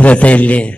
Fratelli,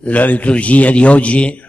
la liturgia di oggi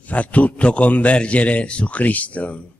fa tutto convergere su Cristo,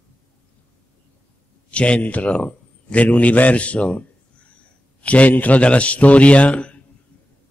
centro dell'universo, centro della storia,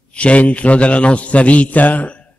centro della nostra vita,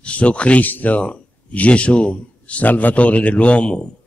su Cristo Gesù, Salvatore dell'uomo.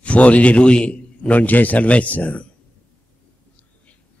Fuori di Lui non c'è salvezza.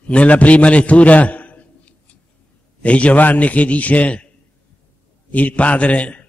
Nella prima lettura è Giovanni che dice il Padre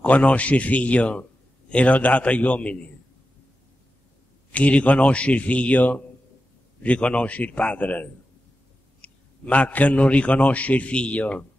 conosce il Figlio e l'ha dato agli uomini. Chi riconosce il Figlio riconosce il Padre, ma chi non riconosce il Figlio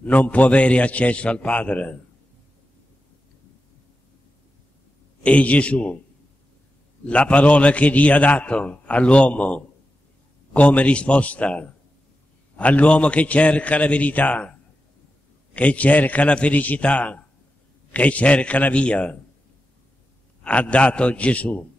non può avere accesso al Padre. E Gesù la parola che Dio ha dato all'uomo come risposta, all'uomo che cerca la verità, che cerca la felicità, che cerca la via, ha dato Gesù.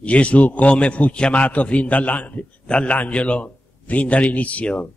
Gesù come fu chiamato fin dall'angelo, fin dall'inizio,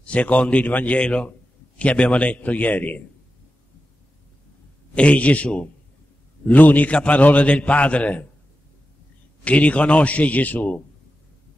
secondo il Vangelo che abbiamo letto ieri. E Gesù l'unica parola del Padre. Chi riconosce Gesù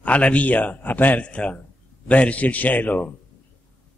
ha la via aperta verso il cielo,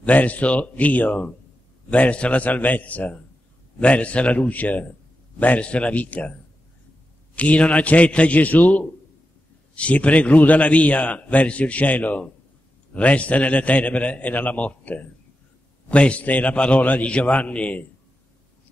verso Dio, verso la salvezza, verso la luce, verso la vita. Chi non accetta Gesù si precluda la via verso il cielo, resta nelle tenebre e nella morte. Questa è la parola di Giovanni,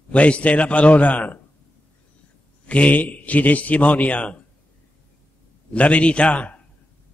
questa è la parola che ci testimonia la verità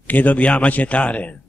che dobbiamo accettare.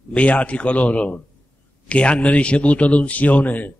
Beati coloro che hanno ricevuto l'unzione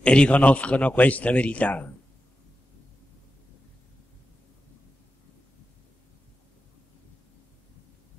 e riconoscono questa verità.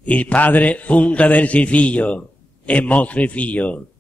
Il padre punta verso il figlio e mostra il figlio.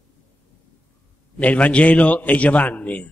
Nel Vangelo è Giovanni,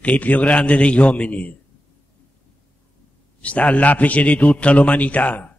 che è il più grande degli uomini, sta all'apice di tutta l'umanità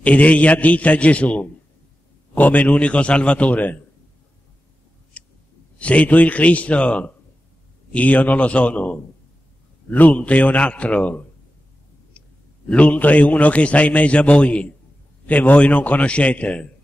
ed egli addita Gesù come l'unico Salvatore. Sei tu il Cristo? Io non lo sono. L'unto è un altro. L'unto è uno che sta in mezzo a voi, che voi non conoscete.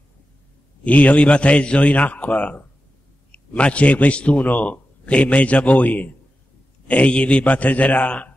Io vi battezzo in acqua, ma c'è quest'uno che è in mezzo a voi. Egli vi battezzerà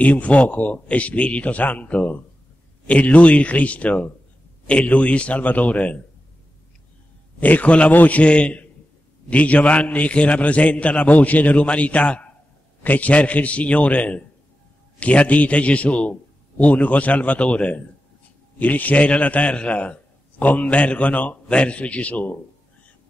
in fuoco e Spirito Santo. È Lui il Cristo, è Lui il Salvatore. Ecco la voce di Giovanni che rappresenta la voce dell'umanità che cerca il Signore, che addita Gesù, unico Salvatore. Il cielo e la terra convergono verso Gesù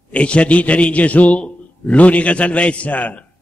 e ci additano in Gesù l'unica salvezza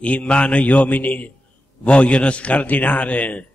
in mano agli uomini vogliono scardinare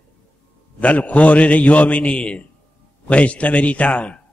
dal cuore degli uomini questa verità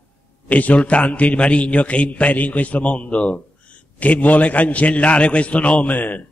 è soltanto il maligno che impera in questo mondo, che vuole cancellare questo nome,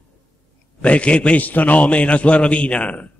perché questo nome è la sua rovina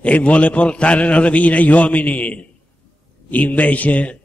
e vuole portare la rovina agli uomini. Invece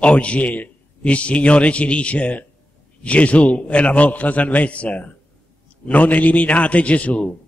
oggi il Signore ci dice Gesù è la vostra salvezza, non eliminate Gesù,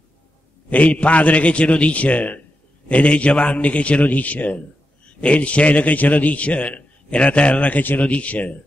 è il Padre che ce lo dice, ed è Giovanni che ce lo dice, è il cielo che ce lo dice, è la terra che ce lo dice,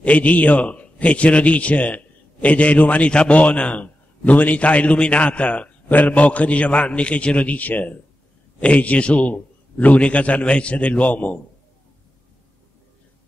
è Dio che ce lo dice, ed è l'umanità buona, l'umanità illuminata per bocca di Giovanni che ce lo dice. È Gesù l'unica salvezza dell'uomo.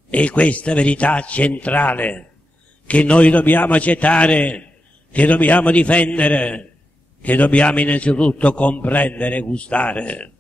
E questa verità centrale che noi dobbiamo accettare, che dobbiamo difendere, che dobbiamo innanzitutto comprendere e gustare.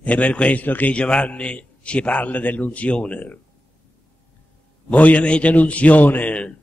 È per questo che Giovanni ci parla dell'unzione. Voi avete l'unzione,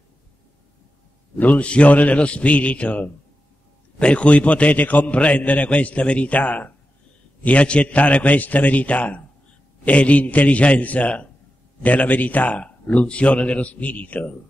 l'unzione dello Spirito, per cui potete comprendere questa verità e accettare questa verità e l'intelligenza della verità, l'unzione dello Spirito.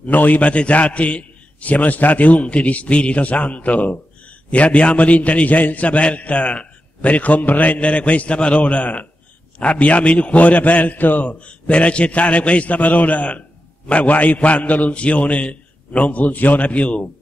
Noi battezzati siamo stati unti di Spirito Santo e abbiamo l'intelligenza aperta per comprendere questa parola. Abbiamo il cuore aperto per accettare questa parola, ma guai quando l'unzione non funziona più,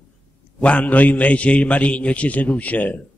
quando invece il maligno ci seduce.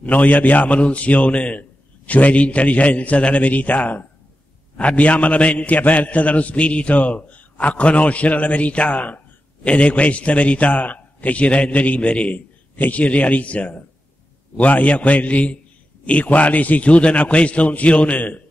Noi abbiamo l'unzione, cioè l'intelligenza della verità. Abbiamo la mente aperta dallo Spirito a conoscere la verità ed è questa verità che ci rende liberi, che ci realizza. Guai a quelli i quali si chiudono a questa unzione.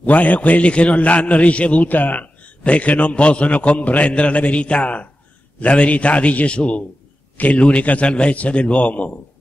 Guai a quelli che non l'hanno ricevuta perché non possono comprendere la verità, la verità di Gesù, che è l'unica salvezza dell'uomo.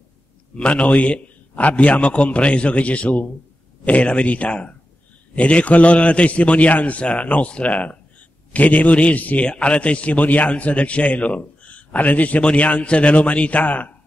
Ma noi abbiamo compreso che Gesù è la verità. Ed ecco allora la testimonianza nostra, che deve unirsi alla testimonianza del cielo, alla testimonianza dell'umanità,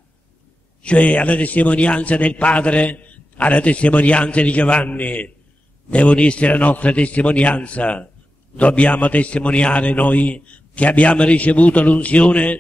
cioè alla testimonianza del Padre, alla testimonianza di Giovanni. Deve unirsi la nostra testimonianza. Dobbiamo testimoniare noi che abbiamo ricevuto l'unzione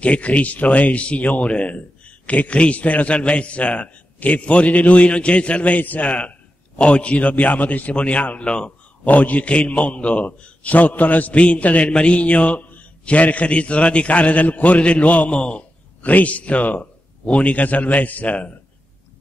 che Cristo è il Signore, che Cristo è la salvezza, che fuori di Lui non c'è salvezza. Oggi dobbiamo testimoniarlo, oggi che il mondo, sotto la spinta del maligno, cerca di sradicare dal cuore dell'uomo Cristo, unica salvezza,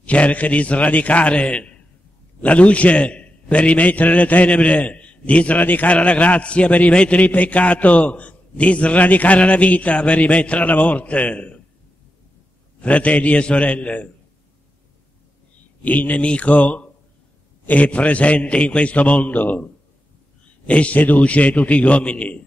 cerca di sradicare la luce per rimettere le tenebre, di sradicare la grazia per rimettere il peccato, di sradicare la vita per rimettere la morte. Fratelli e sorelle, il nemico è presente in questo mondo e seduce tutti gli uomini.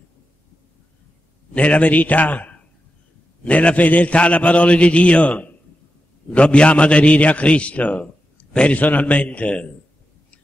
Nella verità, nella fedeltà alla parola di Dio, dobbiamo aderire a Cristo personalmente,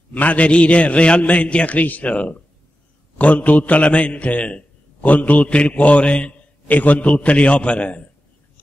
ma aderire realmente a Cristo, con tutta la mente, con tutto il cuore e con tutte le opere,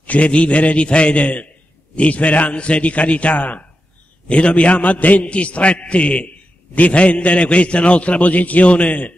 cioè vivere di fede, di speranza e di carità, e dobbiamo a denti stretti difendere questa nostra posizione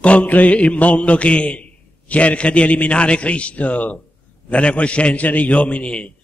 contro il mondo che cerca di eliminare Cristo dalle coscienze degli uomini,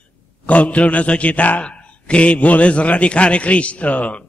contro una società che vuole sradicare Cristo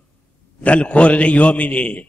dal cuore degli uomini,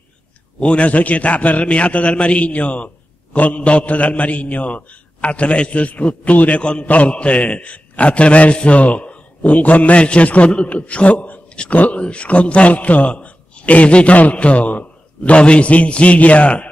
una società permeata dal marigno, condotta dal marigno attraverso strutture contorte, attraverso un commercio scon- scon- sconforto e ritorto dove si insidia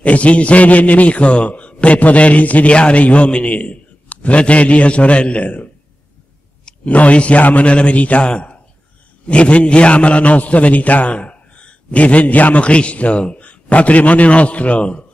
e si insedia il nemico per poter insidiare gli uomini, fratelli e sorelle. Noi siamo nella verità, difendiamo la nostra verità, difendiamo Cristo, patrimonio nostro,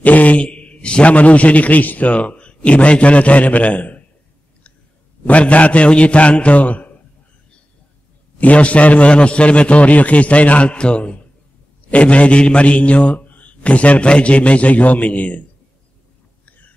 e siamo luce di Cristo in mezzo alle tenebre. Guardate ogni tanto io osservo dall'osservatorio che sta in alto e vedi il marigno che serpeggia in mezzo agli uomini.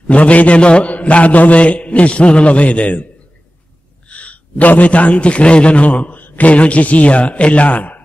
Lo vede lo, là dove nessuno lo vede, dove tanti credono che non ci sia, è là,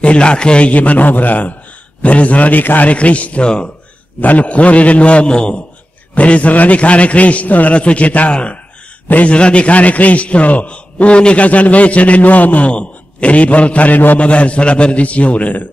è là che egli manovra per sradicare Cristo dal cuore dell'uomo, per sradicare Cristo dalla società, per sradicare Cristo, unica salvezza dell'uomo, e riportare l'uomo verso la perdizione.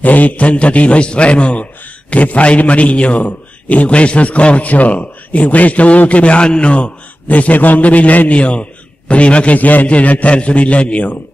È il tentativo estremo che fa il maligno in questo scorcio, in questo ultimo anno del secondo millennio, prima che si entri nel terzo millennio.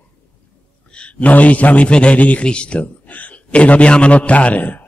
Noi siamo i fedeli di Cristo e dobbiamo lottare,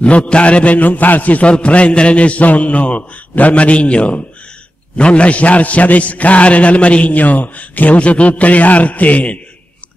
lottare per non farsi sorprendere nel sonno dal maligno, non lasciarci adescare dal marigno che usa tutte le arti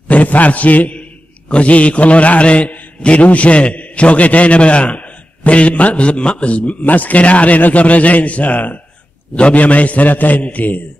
per farci così colorare di luce ciò che tenebra, per ma- ma- mascherare la tua presenza. Dobbiamo essere attenti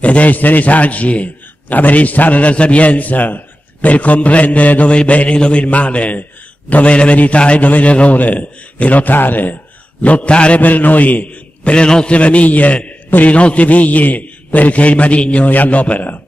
ed essere saggi, avere il stato della sapienza per comprendere dove il bene e dove il male, dove la verità e dove l'errore e lottare, lottare per noi, per le nostre famiglie, per i nostri figli perché il maligno è all'opera.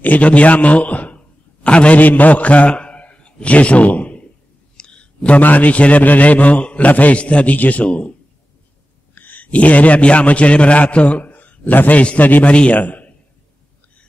E dobbiamo avere in bocca Gesù. Domani celebreremo la festa di Gesù. Ieri abbiamo celebrato la festa di Maria.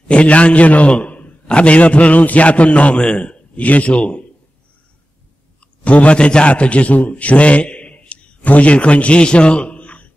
e l'angelo aveva pronunziato un nome, Gesù. Fu battezzato Gesù, cioè fu circonciso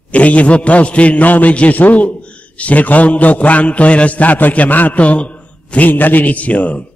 e gli fu posto il nome Gesù secondo quanto era stato chiamato fin dall'inizio.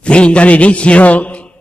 Fin dall'inizio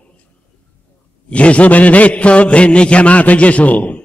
Gesù benedetto venne chiamato Gesù.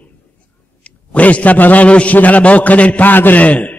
Questa parola uscì dalla bocca del Padre.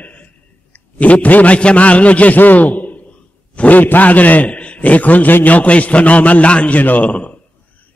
Il primo a chiamarlo Gesù fu il Padre e consegnò questo nome all'angelo,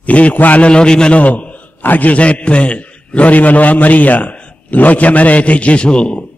il quale lo rivelò a Giuseppe, lo rivelò a Maria, lo chiamerete Gesù.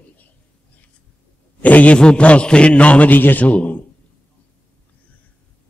E gli fu posto il nome di Gesù.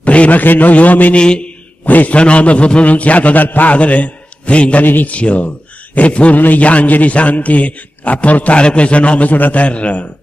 Prima che noi uomini questo nome fu pronunziato dal Padre fin dall'inizio e furono gli angeli santi a portare questo nome sulla terra.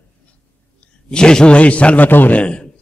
Gesù è il Salvatore.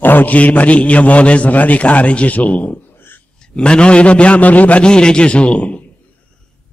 Oggi il maligno vuole sradicare Gesù, ma noi dobbiamo ribadire Gesù.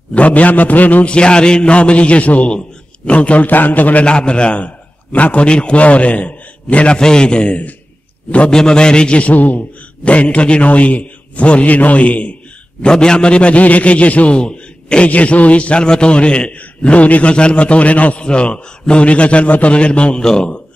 Dobbiamo pronunziare il nome di Gesù, non soltanto con le labbra, ma con il cuore, nella fede. Dobbiamo avere Gesù dentro di noi, fuori di noi. Dobbiamo ribadire che Gesù è Gesù il Salvatore, l'unico Salvatore nostro, l'unico Salvatore del mondo.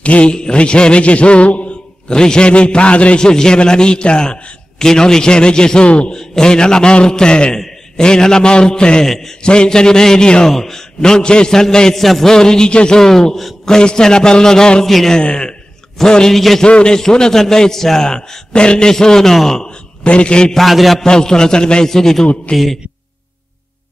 Chi riceve Gesù riceve il Padre, riceve la vita. Chi non riceve Gesù è nella morte, è nella morte, senza rimedio. Non c'è salvezza fuori di Gesù. Questa è la parola d'ordine. Fuori di Gesù nessuna salvezza, per nessuno, perché il Padre ha posto la salvezza di tutti.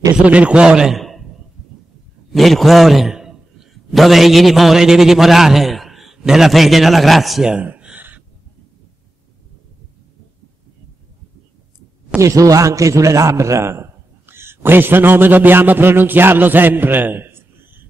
Gesù nel cuore, nel cuore, dove egli dimora e deve dimorare, nella fede e nella grazia. Gesù anche sulle labbra, questo nome dobbiamo pronunziarlo sempre,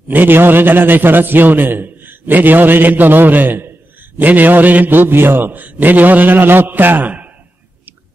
nelle ore della desolazione, nelle ore del dolore, nelle ore del dubbio, nelle ore della lotta,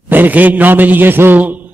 perché il nome di Gesù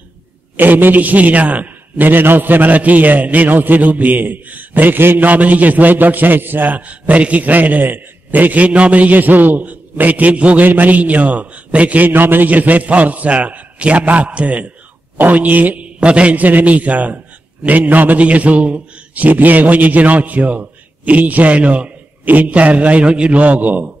è medicina nelle nostre malattie, nei nostri dubbi, perché il nome di Gesù è dolcezza per chi crede, perché il nome di Gesù mette in fuga il maligno, perché il nome di Gesù è forza che abbatte ogni potenza nemica, nel nome di Gesù si piega ogni ginocchio, in cielo, in terra, in ogni luogo.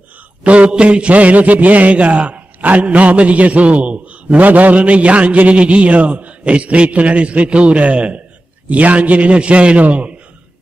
Tutto il cielo si piega al nome di Gesù, lo adorano gli angeli di Dio, è scritto nelle scritture, gli angeli del cielo,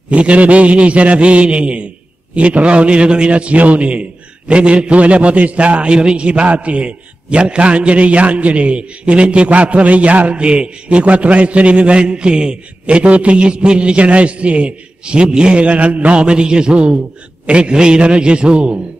i cherubini, i serafini, i troni, le dominazioni, le virtù e le potestà, i principati, gli arcangeli, gli angeli, i 24 vegliardi, i quattro esseri viventi e tutti gli spiriti celesti si piegano al nome di Gesù e gridano Gesù.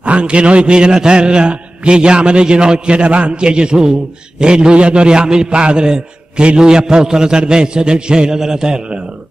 Anche noi qui della terra pieghiamo le ginocchia davanti a Gesù e Lui adoriamo il Padre che Lui ha posto la salvezza del cielo e della terra.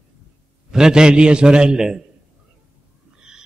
Fratelli e sorelle,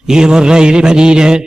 io vorrei ribadire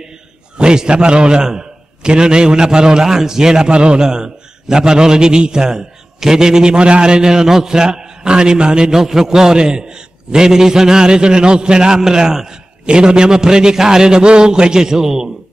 questa parola che non è una parola, anzi è la parola, la parola di vita, che deve dimorare nella nostra anima, nel nostro cuore, deve risuonare sulle nostre labbra e dobbiamo predicare dovunque Gesù,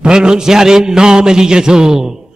pronunziare il nome di Gesù,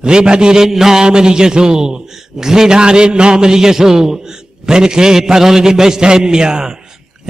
ribadire il nome di Gesù, gridare il nome di Gesù, perché parole di bestemmia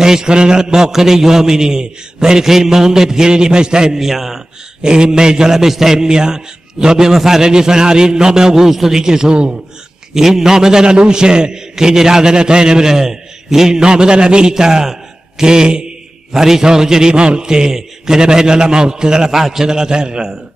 escono dalla bocca degli uomini, perché il mondo è pieno di bestemmia e in mezzo alla bestemmia dobbiamo fare risuonare il nome augusto di Gesù, il nome della luce che dirà delle tenebre, il nome della vita che fa risorgere i morti, che debella la morte dalla faccia della terra.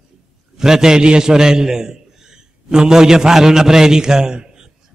Fratelli e sorelle, non voglio fare una predica,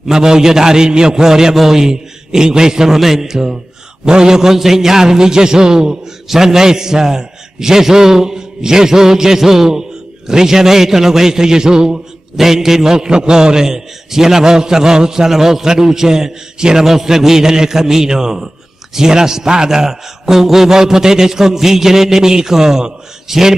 ma voglio dare il mio cuore a voi in questo momento. Voglio consegnarvi Gesù, salvezza, Gesù, Gesù, Gesù, ricevetelo questo Gesù dentro il vostro cuore, sia la vostra forza, la vostra luce, sia la vostra guida nel cammino, sia la spada con cui voi potete sconfiggere il nemico, sia il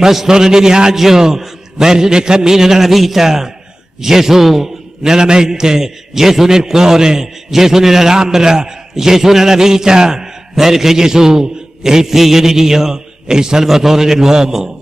bastone di viaggio nel cammino della vita. Gesù nella mente, Gesù nel cuore, Gesù nelle labbra, Gesù nella vita, perché Gesù è il figlio di Dio e il salvatore dell'uomo.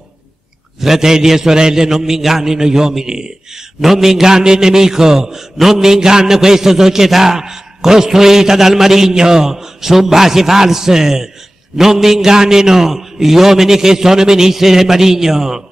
Fratelli e sorelle, non mi ingannino gli uomini, non mi inganni il nemico, non mi inganna questa società costruita dal maligno su basi false, non mi ingannino gli uomini che sono ministri del maligno,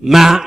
ma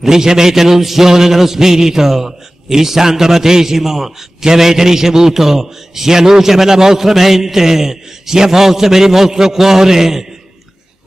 ricevete l'unzione dello Spirito, il santo battesimo che avete ricevuto, sia luce per la vostra mente, sia forza per il vostro cuore.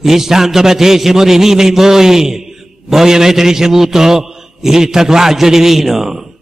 Il santo battesimo rivive in voi, voi avete ricevuto il tatuaggio divino.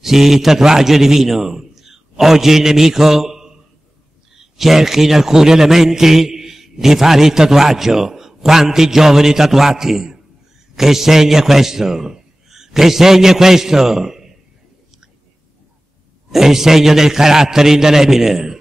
Sì, il tatuaggio divino. Oggi il nemico cerca in alcuni elementi di fare il tatuaggio. Quanti giovani tatuati? Che segna questo? Che segna questo? È il segno del carattere indelebile.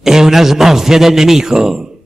È una smorfia del nemico.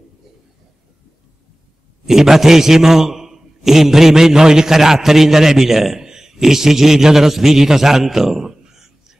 Il battesimo imprime in noi il carattere indelebile, il sigillo dello Spirito Santo.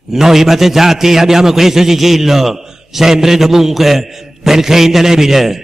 Noi battezzati abbiamo questo sigillo, sempre e dovunque, perché è indelebile.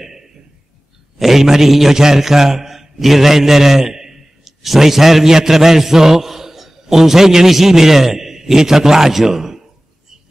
E il maligno cerca di rendere suoi servi attraverso un segno visibile, il tatuaggio.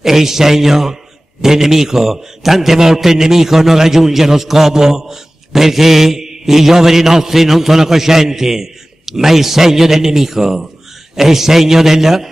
È il segno del nemico. Tante volte il nemico non raggiunge lo scopo perché i giovani nostri non sono coscienti, ma è il segno del nemico, è il segno del,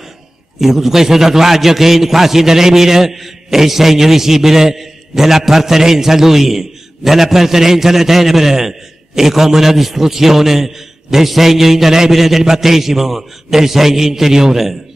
questo tatuaggio che è quasi indelebile, è il segno visibile dell'appartenenza a lui, dell'appartenenza alle tenebre, è come una distruzione del segno indelebile del battesimo, del segno interiore.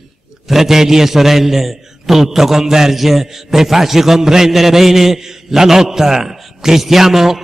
Fratelli e sorelle, tutto converge per farci comprendere bene la lotta che stiamo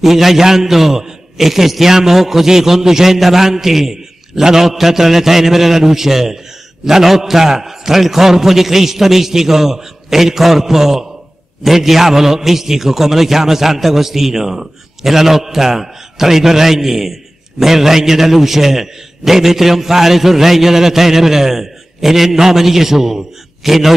ingaggiando e che stiamo così conducendo avanti. La lotta tra le tenebre e la luce, la lotta tra il corpo di Cristo mistico e il corpo del diavolo mistico, come lo chiama Sant'Agostino, è la lotta tra i due regni, ma il regno della luce deve trionfare sul regno delle tenebre e nel nome di Gesù che noi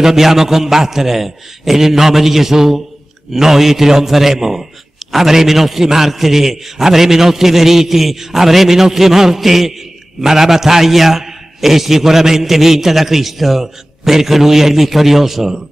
dobbiamo combattere e nel nome di Gesù noi trionferemo avremo i nostri martiri, avremo i nostri feriti, avremo i nostri morti, ma la battaglia è sicuramente vinta da Cristo, perché Lui è il vittorioso.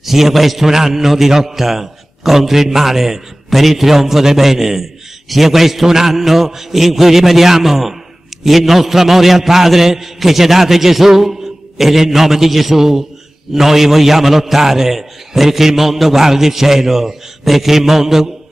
Sia questo un anno di lotta contro il male per il trionfo del bene. Sia questo un anno in cui ripetiamo il nostro amore al Padre che ci ha dato Gesù e nel nome di Gesù noi vogliamo lottare perché il mondo guardi il cielo, perché il mondo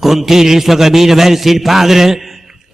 continui il suo cammino verso il Padre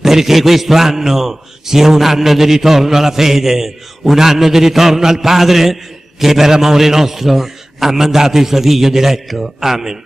perché questo anno sia un anno di ritorno alla fede, un anno di ritorno al Padre che per amore nostro ha mandato il suo figlio diretto. Amen.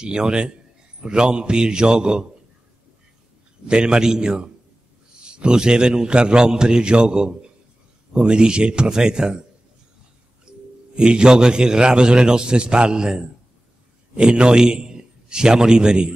Signore, rompi il gioco del maligno. Tu sei venuto a rompere il gioco, come dice il profeta, il gioco che grava sulle nostre spalle e noi siamo liberi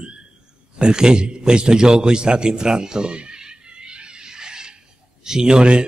perché questo gioco è stato infranto. Signore,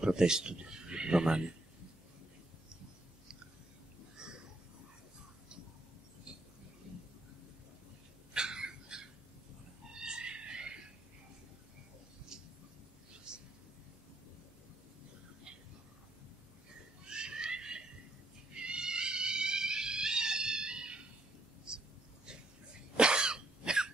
protesto domani.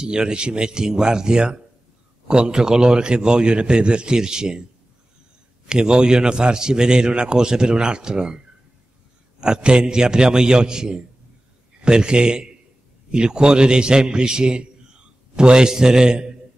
Signore ci metti in guardia contro coloro che vogliono pervertirci, che vogliono farci vedere una cosa per un'altra. Attenti, apriamo gli occhi, perché il cuore dei semplici può essere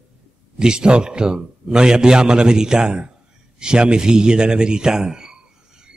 distorto. Noi abbiamo la verità, siamo i figli della verità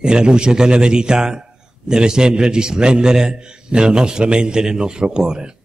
e la luce della verità deve sempre risplendere nella nostra mente e nel nostro cuore.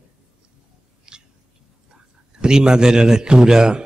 Prima della lettura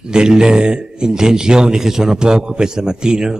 delle intenzioni che sono poco questa mattina,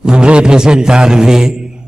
vorrei presentarvi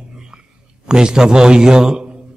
questo foglio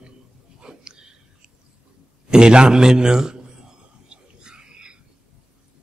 e l'amen.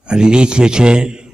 All'inizio c'è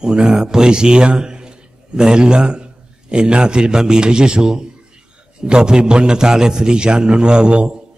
una poesia bella, è nato il bambino Gesù, dopo il buon Natale e felice anno nuovo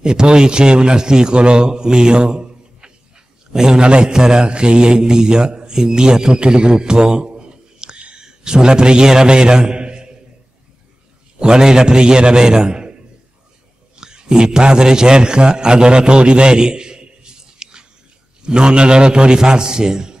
e poi c'è un articolo mio, è una lettera che io invio, invio a tutto il gruppo sulla preghiera vera. Qual è la preghiera vera? Il Padre cerca adoratori veri, non adoratori falsi.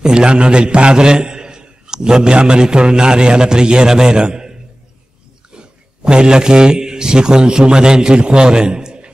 E l'anno del Padre dobbiamo ritornare alla preghiera vera quella che si consuma dentro il cuore,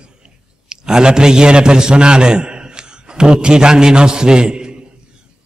alla preghiera personale. Tutti i danni nostri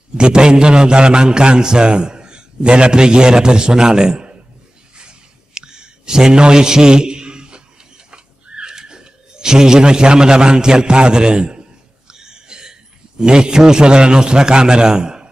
dipendono dalla mancanza della preghiera personale. Se noi ci, ci inginocchiamo davanti al Padre, nel chiuso della nostra camera,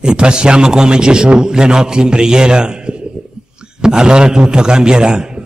e passiamo come Gesù le notti in preghiera, allora tutto cambierà.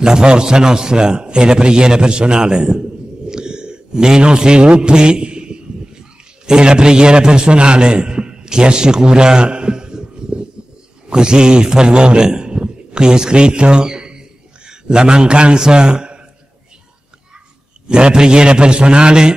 La forza nostra è la preghiera personale. Nei nostri gruppi è la preghiera personale che assicura così fervore. Qui è scritto la mancanza della preghiera personale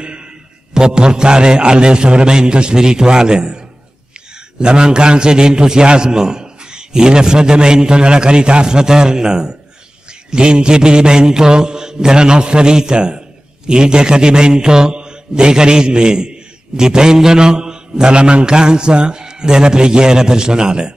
può portare all'esaurimento spirituale. La mancanza di entusiasmo il raffreddamento nella carità fraterna, l'intiepidimento della nostra vita, il decadimento dei carismi dipendono dalla mancanza della preghiera personale.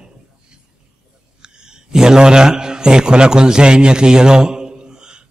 E allora ecco la consegna che io do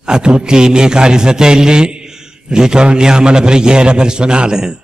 a tutti i miei cari fratelli, ritorniamo alla preghiera personale,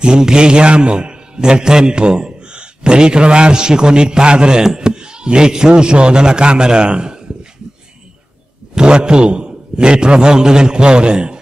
impieghiamo del tempo per ritrovarci con il Padre nel chiuso della camera, tu a tu, nel profondo del cuore,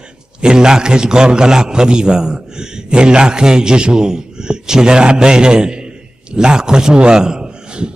è là che sgorga l'acqua viva, è là che Gesù ci darà a bere l'acqua sua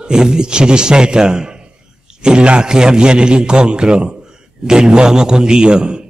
e ci disseta, è là che avviene l'incontro dell'uomo con Dio,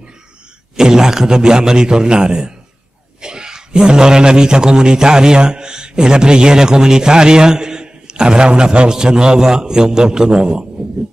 è là che dobbiamo ritornare. E allora la vita comunitaria e la preghiera comunitaria avrà una forza nuova e un volto nuovo.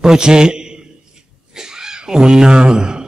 Poi c'è un,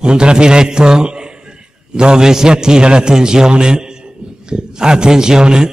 un trafiletto dove si attira l'attenzione, attenzione,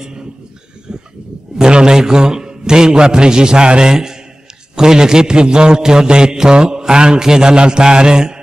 ve lo leggo, tengo a precisare quelle che più volte ho detto anche dall'altare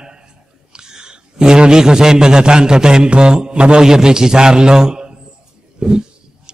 io lo dico sempre da tanto tempo, ma voglio precisarlo.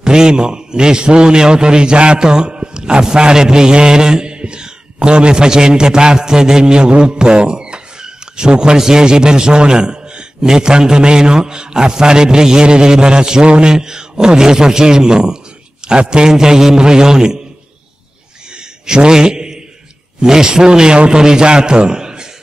Primo, nessuno è autorizzato a fare preghiere come facente parte del mio gruppo su qualsiasi persona, né tantomeno a fare preghiere di liberazione o di esorcismo. Attenti agli imbroglioni. Cioè, nessuno è autorizzato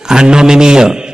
a nome mio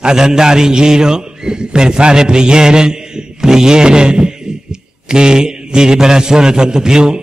ad andare in giro per fare preghiere, preghiere che di liberazione tanto più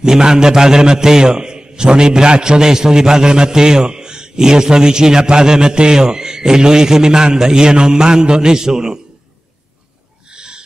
mi manda Padre Matteo, sono il braccio destro di Padre Matteo, io sto vicino a Padre Matteo, è lui che mi manda, io non mando nessuno.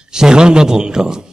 Secondo punto,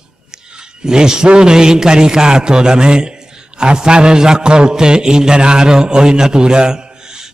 nessuno è incaricato da me a fare raccolte in denaro o in natura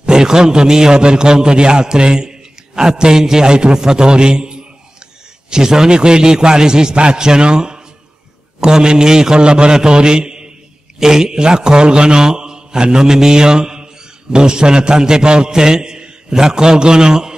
per conto mio o per conto di altri attenti ai truffatori. Ci sono quelli i quali si spacciano come miei collaboratori e raccolgono a nome mio, bussano a tante porte, raccolgono,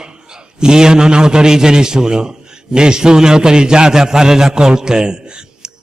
io non autorizzo nessuno, nessuno è autorizzato a fare raccolte,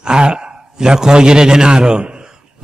a raccogliere denaro.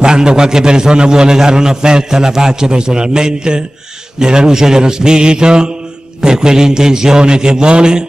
Quando qualche persona vuole dare un'offerta la faccia personalmente, nella luce dello Spirito, per quell'intenzione che vuole,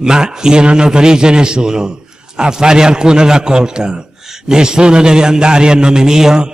ma io non autorizzo nessuno a fare alcuna raccolta. Nessuno deve andare a nome mio,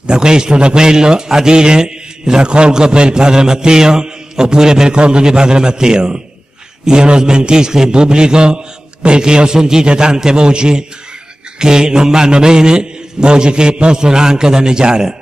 da questo, da quello, a dire raccolgo per Padre Matteo oppure per conto di Padre Matteo. Io lo smentisco in pubblico perché ho sentito tante voci che non vanno bene, voci che possono anche danneggiare.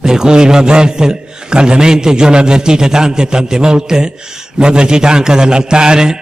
Per cui lo avverte caldamente, io l'ho avvertito tante e tante volte, l'ho avvertito anche dall'altare,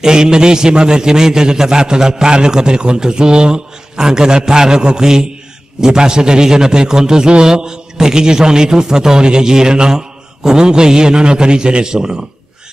e il medesimo avvertimento è stato fatto dal parroco per conto suo, anche dal parroco qui di Passo de Rigano per conto suo, perché ci sono i truffatori che girano, comunque io non autorizzo nessuno,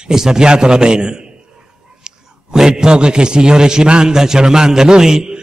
e sappiatelo bene. Quel poco che il Signore ci manda, ce lo manda Lui,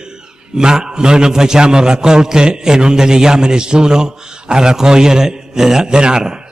ma noi non facciamo raccolte e non deleghiamo nessuno a raccogliere denaro.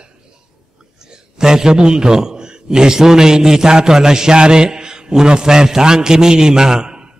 Terzo punto, nessuno è invitato a lasciare un'offerta anche minima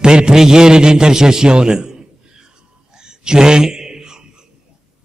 per preghiere di intercessione. Cioè,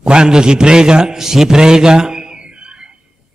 quando si prega, si prega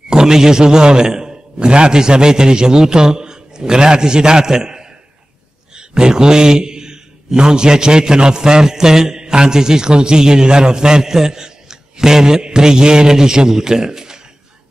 come Gesù vuole. Gratis avete ricevuto, gratis date. Per cui non si accettano offerte, anzi si sconsiglia di dare offerte per preghiere ricevute.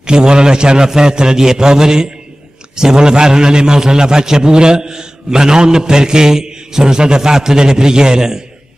Chi vuole lasciare l'offerta la dia ai poveri, se vuole fare una lemosina la faccia pure, ma non perché sono state fatte delle preghiere,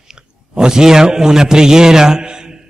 ossia una preghiera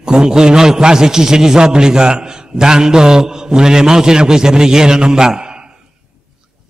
con cui noi quasi ci si disobbliga dando un'elemosina, questa preghiera non va.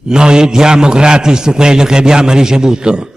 Noi diamo gratis quello che abbiamo ricevuto,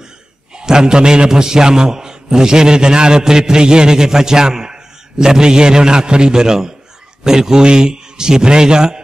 tanto meno possiamo ricevere denaro per le preghiere che facciamo. La preghiera è un atto libero, per cui si prega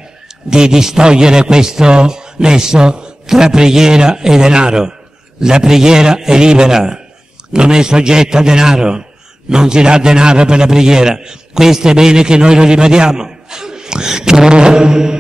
di distogliere questo nesso tra preghiera e denaro. La preghiera è libera, non è soggetta a denaro, non si dà denaro per la preghiera. Questo è bene che noi lo ribadiamo.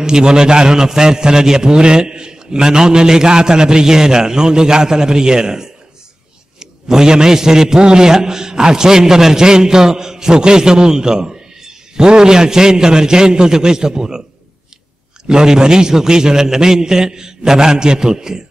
Chi vuole dare un'offerta la dia pure, ma non legata alla preghiera, non legata alla preghiera. Vogliamo essere puri al 100% su questo punto, puri al 100% su questo punto. Lo ribadisco qui solennemente davanti a tutti.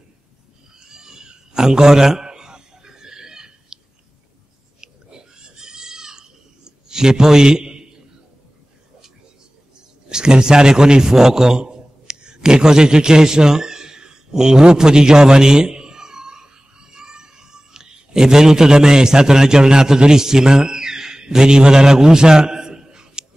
Ancora, si è poi scherzare con il fuoco. Che cosa è successo? Un gruppo di giovani. È venuto da me, è stata una giornata durissima, venivo da Ragusa,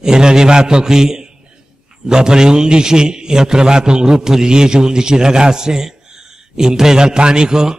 era arrivato qui Dopo le 11 e ho trovato un gruppo di 10-11 ragazze in preda al panico,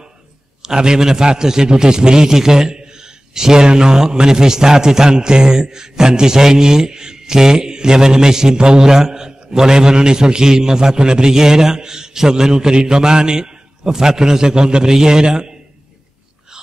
avevano fatto sedute spiritiche, si erano manifestati tante, tanti segni che li avevano messi in paura, volevano un esorcismo, ho fatto una preghiera, sono venuto l'indomani, ho fatto una seconda preghiera,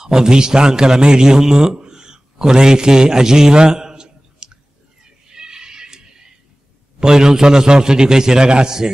ho visto anche la medium, colei che agiva, Poi non so la sorte di questi ragazzi.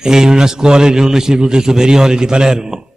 È in una scuola, in un istituto superiore di Palermo.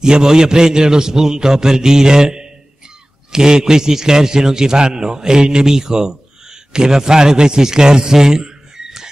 Io voglio prendere lo spunto per dire che questi scherzi non si fanno, è il nemico che va a fare questi scherzi,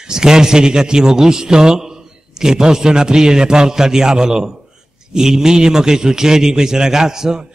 scherzi di cattivo gusto che possono aprire le porte al diavolo. Il minimo che succede in questo ragazzo,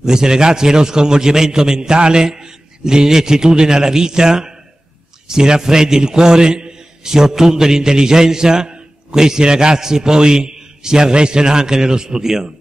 questi ragazzi è lo sconvolgimento mentale, l'inettitudine alla vita, si raffreddi il cuore, si ottunde l'intelligenza, questi ragazzi poi si arrestano anche nello studio.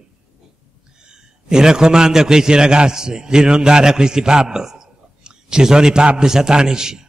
E raccomando a questi ragazzi di non andare a questi pub. Ci sono i pub satanici.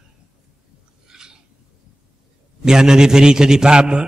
Mi hanno riferito di pub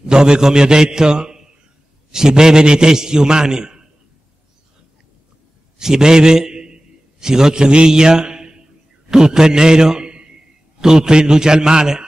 dove, come ho detto, si beve nei testi umani. Si beve, si gozzoviglia, tutto è nero, tutto induce al male.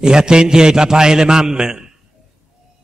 E attenti ai papà e alle mamme,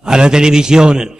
alla televisione,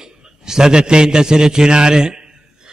state attenti a selezionare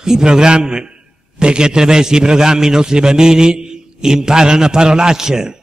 i programmi, perché attraverso i programmi i nostri bambini imparano parolacce,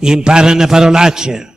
imparano parolacce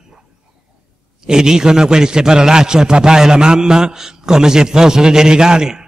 e dicono queste parolacce al papà e alla mamma come se fossero dei regali.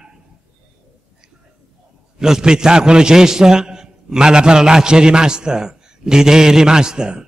Lo spettacolo cessa ma la parolaccia è rimasta, l'idea è rimasta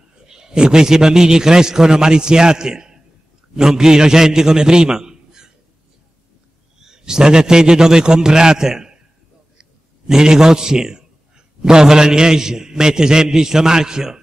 e questi bambini crescono maliziati, non più innocenti come prima. State attenti dove comprate, nei negozi, dove la Niege mette sempre il suo marchio,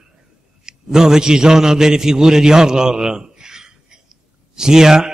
dove ci sono delle figure di horror, sia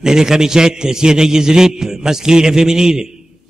nelle camicette, sia negli slip maschili e femminili.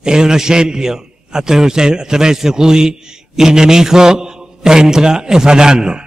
È uno scempio attraverso, attraverso cui il nemico entra e fa danno.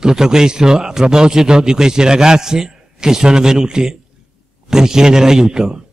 Tutto questo a proposito di questi ragazzi che sono venuti per chiedere aiuto.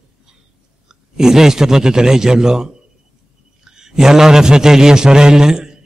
Il resto potete leggerlo. E allora, fratelli e sorelle,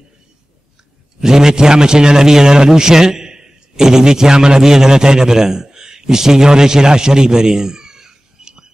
rimettiamoci nella via della luce ed evitiamo la via della tenebra. Il Signore ci lascia liberi.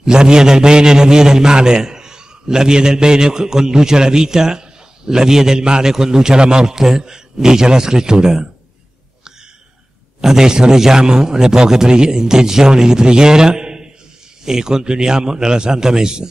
La via del bene e la via del male. La via del bene conduce alla vita, la via del male conduce alla morte, dice la scrittura. Adesso leggiamo le poche intenzioni di preghiera e continuiamo nella Santa Messa.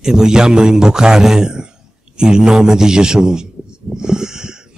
E vogliamo invocare il nome di Gesù,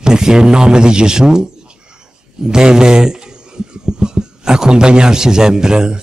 perché il nome di Gesù deve accompagnarci sempre.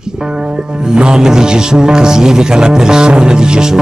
Il nome di Gesù che significa la persona di Gesù.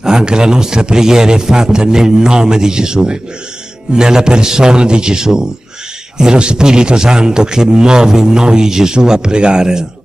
Anche la nostra preghiera è fatta nel nome di Gesù, nella persona di Gesù. È lo Spirito Santo che muove in noi Gesù a pregare.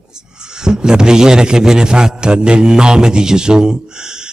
La preghiera che viene fatta nel nome di Gesù,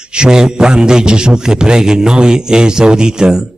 cioè quando è Gesù che prega in noi, è esaudita.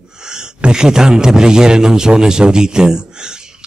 Perché tante preghiere non sono esaudite?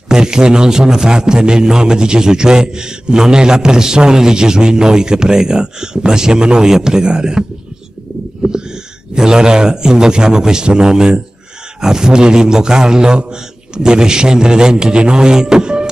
Perché non sono fatte nel nome di Gesù, cioè non è la persona di Gesù in noi che prega, ma siamo noi a pregare. E allora invochiamo questo nome. A furia di invocarlo deve scendere dentro di noi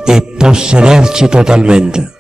e possederci totalmente.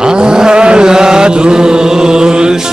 Alla dolce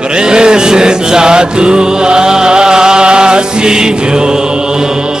presenza tua, Signore,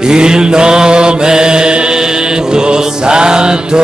il nome tuo santo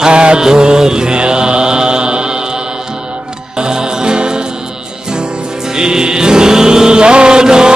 adoriamo. Il tuo nome,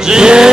Gesù,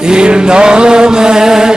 il nome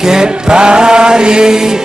che pari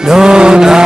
non ha.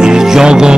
Il gioco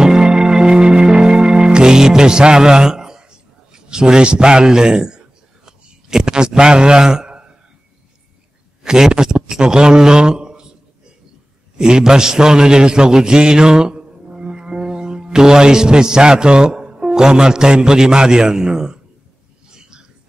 che gli pesava sulle spalle e la sbarra che era sul suo collo, il bastone del suo cugino, tu hai spezzato come al tempo di Madian,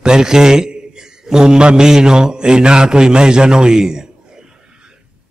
perché un bambino è nato in mezzo a noi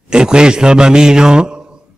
e questo bambino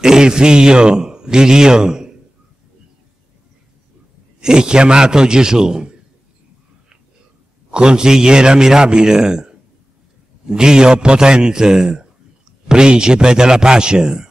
è il figlio di Dio, è chiamato Gesù, consigliere mirabile, Dio potente, principe della pace.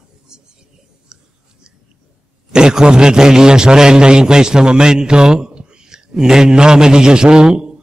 Ecco fratelli e sorelle, in questo momento, nel nome di Gesù,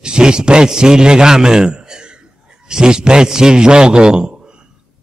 si spezzi il legame, si spezzi il gioco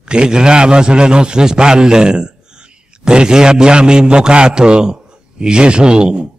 che grava sulle nostre spalle, perché abbiamo invocato Gesù,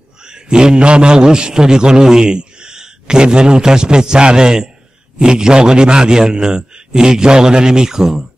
il nome augusto di colui che è venuto a spezzare il gioco di Madian, il gioco del nemico.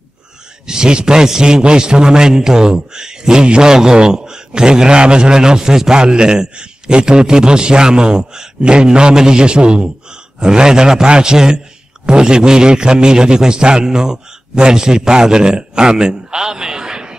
Si spezzi in questo momento il gioco che grava sulle nostre spalle e tutti possiamo, nel nome di Gesù, Re della pace, proseguire il cammino di quest'anno verso il Padre. Amen. Amen.